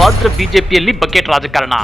ರಾಜ್ಯ ಬಿಜೆಪಿಯಲ್ಲಿ ಬಕೆಟ್ ರಾಜಕಾರಣ.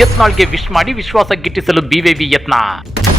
ಯತ್ನಾಳ್ಗೆ ವಿಶ್ ಮಾಡಿ ವಿಶ್ವಾಸ ಗಿಟ್ಟಿಸಲು ಬಿವೆವಿ ಯತ್ನ.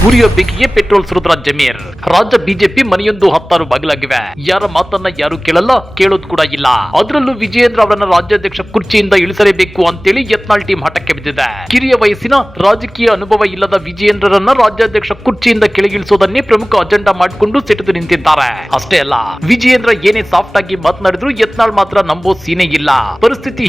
ಉರಿಯೋ ಬೆಂಕಿಗೆ ಪೆಟ್ರೋಲ್ ಸುರಿದ್ರ ಜಮೀರ್. ರಾಜ್ಯ ಬಿಜೆಪಿ ಮನೆಯೊಂದು ಹತ್ತಾರು ಬಾಗಿಲಾಗಿವೆ. ಯಾರ ಮಾತನ್ನ ಯಾರು ಕೇಳಲ್ಲ, ಕೇಳೋದು ಕೂಡ ಇಲ್ಲ. ಅದರಲ್ಲೂ ವಿಜಯೇಂದ್ರ ಅವರನ್ನ ರಾಜ್ಯಾಧ್ಯಕ್ಷ ಕುರ್ಚಿಯಿಂದ ಇಳಿಸಲೇಬೇಕು ಅಂತೇಳಿ ಯತ್ನಾಳ್ ಟೀಮ್ ಹಠಕ್ಕೆ ಬಿದ್ದಿದೆ. ಕಿರಿಯ ವಯಸ್ಸಿನ ರಾಜಕೀಯ ಅನುಭವ ಇಲ್ಲದ ವಿಜಯೇಂದ್ರರನ್ನ ರಾಜ್ಯಾಧ್ಯಕ್ಷ ಕುರ್ಚಿಯಿಂದ ಕೆಳಗಿಳಿಸೋದನ್ನೇ ಪ್ರಮುಖ ಅಜೆಂಡಾ ಮಾಡಿಕೊಂಡು ಸೆಟೆದು ನಿಂತಿದ್ದಾರೆ. ಅಷ್ಟೇ ಅಲ್ಲ, ವಿಜಯೇಂದ್ರ ಏನೇ ಸಾಫ್ಟ್ ಆಗಿ ಮಾತನಾಡಿದ್ರು ಯತ್ನಾಳ್ ಮಾತ್ರ ನಂಬೋ ಸೀನೆ ಇಲ್ಲ. ಪರಿಸ್ಥಿತಿ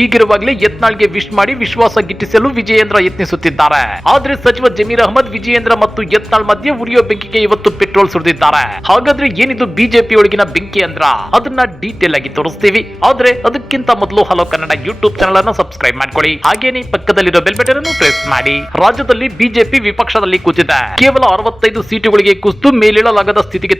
ಹೀಗಿರುವಾಗಲೇ ಯತ್ನಾಳ್ಗೆ ವಿಶ್ ಮಾಡಿ ವಿಶ್ವಾಸ ಗಿಟ್ಟಿಸಲು ವಿಜಯೇಂದ್ರ ಯತ್ನಿಸುತ್ತಿದ್ದಾರೆ. ಆದ್ರೆ ಸಚಿವ ಜಮೀರ್ ಅಹಮದ್, ವಿಜಯೇಂದ್ರ ಮತ್ತು ಯತ್ನಾಳ್ ಮಧ್ಯೆ ಉರಿಯೋ ಬೆಂಕಿಗೆ ಇವತ್ತು ಪೆಟ್ರೋಲ್ ಸುರಿದಿದ್ದಾರೆ. ಹಾಗಾದ್ರೆ ಏನಿದು ಬಿಜೆಪಿ ಒಳಗಿನ ಬೆಂಕಿ ಅಂದ್ರ? ಅದನ್ನ ಡೀಟೇಲ್ ಆಗಿ ತೋರಿಸ್ತೀವಿ. ಆದ್ರೆ ಅದಕ್ಕಿಂತ ಮೊದಲು ಹಲೋ ಕನ್ನಡ ಯೂಟ್ಯೂಬ್ ಚಾನಲ್ ಅನ್ನು ಸಬ್ಸ್ಕ್ರೈಬ್ ಮಾಡ್ಕೊಳ್ಳಿ. ಹಾಗೇನೆ ಪಕ್ಕದಲ್ಲಿರೋ ಬೆಲ್ ಬಟನ್ ಅನ್ನು ಪ್ರೆಸ್ ಮಾಡಿ. ರಾಜ್ಯದಲ್ಲಿ ಬಿಜೆಪಿ ವಿಪಕ್ಷದಲ್ಲಿ ಕೂತಿದೆ. ಕೇವಲ ಅರವತ್ತೈದು ಸೀಟುಗಳಿಗೆ ಕುಸಿದು ಮೇಲೇಳಲಾಗದ ಸ್ಥಿತಿಗೆ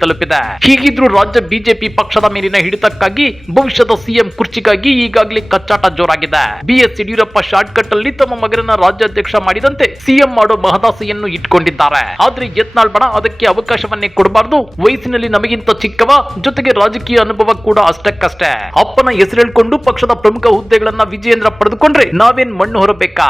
ತಲುಪಿದೆ. ಹೀಗಿದ್ರು ರಾಜ್ಯ ಬಿಜೆಪಿ ಪಕ್ಷದ ಮೇಲಿನ ಹಿಡಿತಕ್ಕಾಗಿ ಭವಿಷ್ಯದ ಸಿಎಂ ಕುರ್ಚಿಗಾಗಿ ಈಗಾಗಲೇ ಕಚ್ಚಾಟ ಜೋರಾಗಿದೆ. ಬಿಎಸ್ ಯಡಿಯೂರಪ್ಪ ಶಾರ್ಟ್ ಕಟ್ ಅಲ್ಲಿ ತಮ್ಮ ಮಗನ ರಾಜ್ಯಾಧ್ಯಕ್ಷ ಮಾಡಿದಂತೆ ಸಿಎಂ ಮಾಡೋ ಮಹದಾಸೆಯನ್ನು ಇಟ್ಕೊಂಡಿದ್ದಾರೆ. ಆದ್ರೆ ಯತ್ನಾಳ್ ಬಣ, ಅದಕ್ಕೆ ಅವಕಾಶವನ್ನೇ ಕೊಡಬಾರ್ದು. ವಯಸ್ಸಿನಲ್ಲಿ ನಮಗಿಂತ ಚಿಕ್ಕವ, ಜೊತೆಗೆ ರಾಜಕೀಯ ಅನುಭವ ಕೂಡ ಅಷ್ಟಕ್ಕಷ್ಟೇ. ಅಪ್ಪನ ಹೆಸರೇಳ್ಕೊಂಡು ಪಕ್ಷದ ಪ್ರಮುಖ ಹುದ್ದೆಗಳನ್ನ ವಿಜಯೇಂದ್ರ ಪಡೆದುಕೊಂಡ್ರೆ ನಾವೇನ್ ಮಣ್ಣು ಹೊರಬೇಕಾ?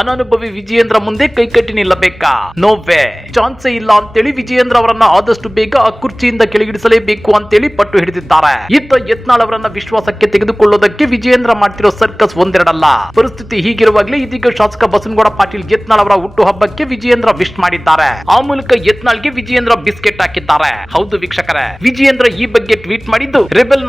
ಅನನುಭವಿ ವಿಜಯೇಂದ್ರ ಮುಂದೆ ಕೈಕಟ್ಟಿ ನಿಲ್ಲಬೇಕಾ? ನೋವೇ ಚಾನ್ಸೇ ಇಲ್ಲ ಅಂತೇಳಿ ವಿಜಯೇಂದ್ರ ಅವರನ್ನ ಆದಷ್ಟು ಬೇಗ ಆ ಕುರ್ಚಿಯಿಂದ ಕೆಳಗಿಡಿಸಲೇಬೇಕು ಅಂತೇಳಿ ಪಟ್ಟು ಹಿಡಿದಿದ್ದಾರೆ. ಇತ್ತ ಯತ್ನಾಳ್ ಅವರನ್ನ ವಿಶ್ವಾಸಕ್ಕೆ ತೆಗೆದುಕೊಳ್ಳೋದಕ್ಕೆ ವಿಜಯೇಂದ್ರ ಮಾಡ್ತಿರೋ ಸರ್ಕಸ್ ಒಂದೆರಡಲ್ಲ. ಪರಿಸ್ಥಿತಿ ಹೀಗಿರುವಾಗಲೇ ಇದೀಗ ಶಾಸಕ ಬಸನಗೌಡ ಪಾಟೀಲ್ ಯತ್ನಾಳ್ ಅವರ ಹುಟ್ಟು ಹಬ್ಬಕ್ಕೆ ವಿಜಯೇಂದ್ರ ವಿಶ್ ಮಾಡಿದ್ದಾರೆ. ಆ ಮೂಲಕ ಯತ್ನಾಳ್ಗೆ ವಿಜಯೇಂದ್ರ ಬಿಸ್ಕೆಟ್ ಹಾಕಿದ್ದಾರೆ. ಹೌದು ವೀಕ್ಷಕರೇ, ವಿಜಯೇಂದ್ರ ಈ ಬಗ್ಗೆ ಟ್ವೀಟ್ ಮಾಡಿದ್ದು ರೆಬೆಲ್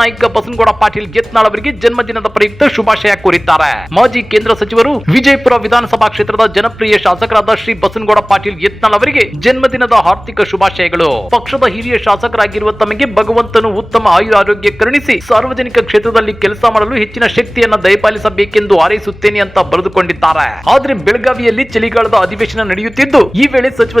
ನಾಯಕ ಬಸನಗೌಡ ಪಾಟೀಲ್ ಯತ್ನಾಳ್ ಅವರಿಗೆ ಜನ್ಮದಿನದ ಪ್ರಯುಕ್ತ ಶುಭಾಶಯ ಕೋರಿದ್ದಾರೆ. ಮಾಜಿ ಕೇಂದ್ರ ಸಚಿವರು ವಿಜಯಪುರ ವಿಧಾನಸಭಾ ಕ್ಷೇತ್ರದ ಜನಪ್ರಿಯ ಶಾಸಕರಾದ ಶ್ರೀ ಬಸನಗೌಡ ಪಾಟೀಲ್ ಯತ್ನಾಳ್ ಅವರಿಗೆ ಜನ್ಮದಿನದ ಹಾರ್ದಿಕ ಶುಭಾಶಯಗಳು. ಪಕ್ಷದ ಹಿರಿಯ ಶಾಸಕರಾಗಿರುವ ತಮಗೆ ಭಗವಂತನು ಉತ್ತಮ ಆಯುರ ಆರೋಗ್ಯ ಕರುಣಿಸಿ ಸಾರ್ವಜನಿಕ ಕ್ಷೇತ್ರದಲ್ಲಿ ಕೆಲಸ ಮಾಡಲು ಹೆಚ್ಚಿನ ಶಕ್ತಿಯನ್ನ ದಯಪಾಲಿಸಬೇಕೆಂದು ಹಾರೈಸುತ್ತೇನೆ ಅಂತ ಬರೆದುಕೊಂಡಿದ್ದಾರೆ. ಆದ್ರೆ ಬೆಳಗಾವಿಯಲ್ಲಿ ಚಳಿಗಾಲದ ಅಧಿವೇಶನ ನಡೆಯುತ್ತಿದ್ದು, ಈ ವೇಳೆ ಸಚಿವ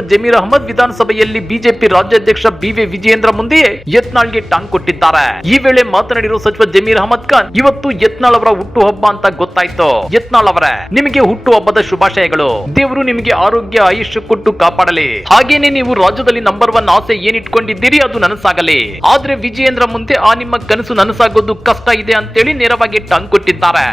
ಜಮೀರ್ ಅಹಮದ್ ವಿಧಾನಸಭೆಯಲ್ಲಿ ಬಿಜೆಪಿ ರಾಜ್ಯಾಧ್ಯಕ್ಷ ಬಿವಿ ವಿಜಯೇಂದ್ರ ಮುಂದೆಯೇ ಯತ್ನಾಳ್ಗೆ ಟಾಂಗ್ ಕೊಟ್ಟಿದ್ದಾರೆ. ಈ ವೇಳೆ ಮಾತನಾಡಿರುವ ಸಚಿವ ಜಮೀರ್ ಅಹಮದ್ ಖಾನ್, ಇವತ್ತು ಯತ್ನಾಳ್ ಅವರ ಹುಟ್ಟು ಹಬ್ಬ ಅಂತ ಗೊತ್ತಾಯ್ತು. ಯತ್ನಾಳ್ ಅವರೇ, ನಿಮಗೆ ಹುಟ್ಟು ಹಬ್ಬದ ಶುಭಾಶಯಗಳು. ದೇವರು ನಿಮಗೆ ಆರೋಗ್ಯ ಆಯುಷ್ಯ ಕೊಟ್ಟು ಕಾಪಾಡಲಿ. ಹಾಗೇನೆ ನೀವು ರಾಜ್ಯದಲ್ಲಿ ನಂಬರ್ ಒನ್ ಆಸೆ ಏನಿಟ್ಕೊಂಡಿದ್ದೀರಿ, ಅದು ನನಸಾಗಲಿ. ಆದ್ರೆ ವಿಜಯೇಂದ್ರ ಮುಂದೆ ಆ ನಿಮ್ಮ ಕನಸು ನನಸಾಗೋದು ಕಷ್ಟ ಇದೆ ಅಂತೇಳಿ ನೇರವಾಗಿ ಟಾಂಗ್ ಕೊಟ್ಟಿದ್ದಾರೆ.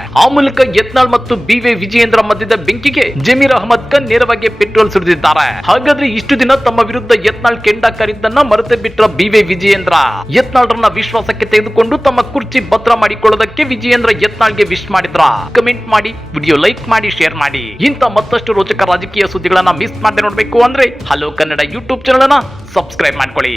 ಆ ಮೂಲಕ ಯತ್ನಾಳ್ ಮತ್ತು ಬಿವಿ ವಿಜಯೇಂದ್ರ ಮಧ್ಯದ ಬೆಂಕಿಗೆ ಜಮೀರ್ ಅಹಮದ್ ಖಾನ್ ನೇರವಾಗಿ ಪೆಟ್ರೋಲ್ ಸುರಿದಿದ್ದಾರೆ. ಹಾಗಾದ್ರೆ ಇಷ್ಟು ದಿನ ತಮ್ಮ ವಿರುದ್ಧ ಯತ್ನಾಳ್ ಕೆಂಡ ಕರಿದ್ದನ್ನ ಮರೆತೆ ಬಿಟ್ರ ಬಿವಿ ವಿಜಯೇಂದ್ರ. ಯತ್ನಾಳ್ರನ್ನ ವಿಶ್ವಾಸಕ್ಕೆ ತೆಗೆದುಕೊಂಡು ತಮ್ಮ ಕುರ್ಚಿ ಭದ್ರ ಮಾಡಿಕೊಳ್ಳೋದಕ್ಕೆ ವಿಜಯೇಂದ್ರ ಯತ್ನಾಳ್ಗೆ ವಿಶ್ ಮಾಡಿದ್ರ. ಕಮೆಂಟ್ ಮಾಡಿ, ವಿಡಿಯೋ ಲೈಕ್ ಮಾಡಿ, ಶೇರ್ ಮಾಡಿ. ಇಂತ ಮತ್ತಷ್ಟು ರೋಚಕ ರಾಜಕೀಯ ಸುದ್ದಿಗಳನ್ನ ಮಿಸ್ ಮಾಡದೆ ನೋಡ್ಬೇಕು ಅಂದ್ರೆ ಹಲೋ ಕನ್ನಡ ಯೂಟ್ಯೂಬ್ ಚಾನಲ್ ಅನ್ನ ಸಬ್ಸ್ಕ್ರೈಬ್ ಮಾಡ್ಕೊಳ್ಳಿ.